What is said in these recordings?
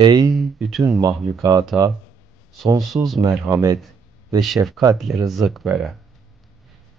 Ey bütün mahlukata sonsuz merhamet ve şefkatle rızık veren.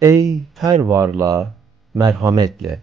Ey her varlığa merhametle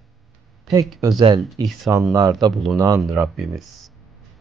pek özel ihsanlarda bulunan Rabbimiz.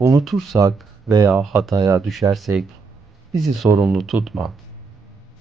Unutursak veya hataya düşersek bizi sorumlu tutma.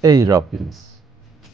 Ey Rabbimiz!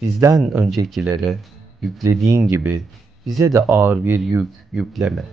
Bizden öncekilere yüklediğin gibi bize de ağır bir yük yükleme.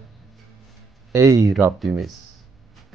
Ey Rabbimiz!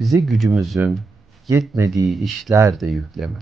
Bize gücümüzün yetmediği işler de yükleme.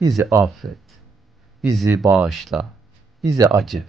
Bizi affet, bizi bağışla, bize acı.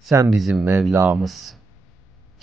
Sen bizim Mevlamızsın.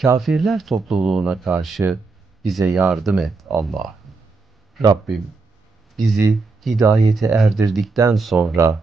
Kafirler topluluğuna karşı bize yardım et Allah. Rabbim bizi hidayete erdirdikten sonra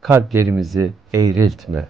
kalplerimizi eğriltme.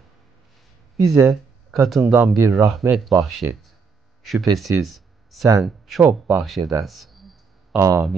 Bize katından bir rahmet bahşet. Şüphesiz sen çok bahşedersin. ああ、